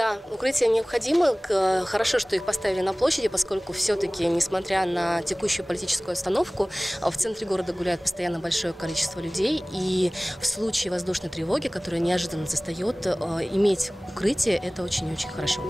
Да, укрытия необходимы. К- Хорошо, что их поставили на площади, поскольку все-таки, несмотря на текущую политическую остановку, в центре города гуляет постоянно большое количество людей. И в случае воздушной тревоги, которая неожиданно застает, э, иметь укрытие – это очень и очень хорошо.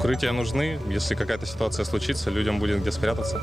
Укрытия нужны. Если какая-то ситуация случится, людям будет где спрятаться.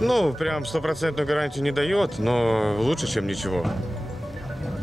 Ну, прям стопроцентную гарантию не дает, но лучше, чем ничего.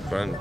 Правильно?